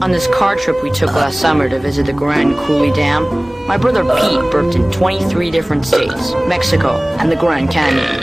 On this car trip we took last summer to visit the Grand Coulee Dam, my brother Pete burped in 23 different states, Mexico, and the Grand Canyon.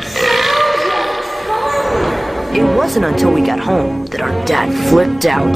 It wasn't until we got home that our dad flipped out.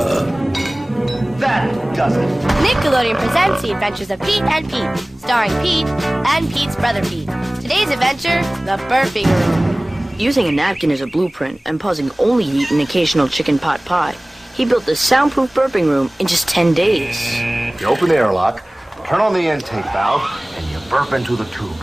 That does it. Nickelodeon presents The Adventures of Pete and Pete, starring Pete and Pete's brother Pete. Today's adventure, the burping room. Using a napkin as a blueprint and pausing only to eat an occasional chicken pot pie, he built the soundproof burping room in just 10 days. You open the airlock, turn on the intake valve, and you burp into the tube.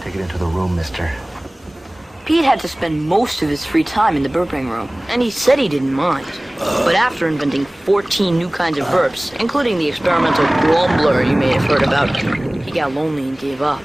Take it into the room, mister. Pete had to spend most of his free time in the burping room, and he said he didn't mind. But after inventing 14 new kinds of burps, including the experimental grumbler you may have heard about, he got lonely and gave up.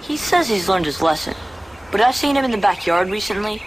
He says he's learned his lesson, but I've seen him in the backyard recently,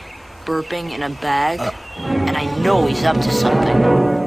burping in a bag, and I know he's up to something.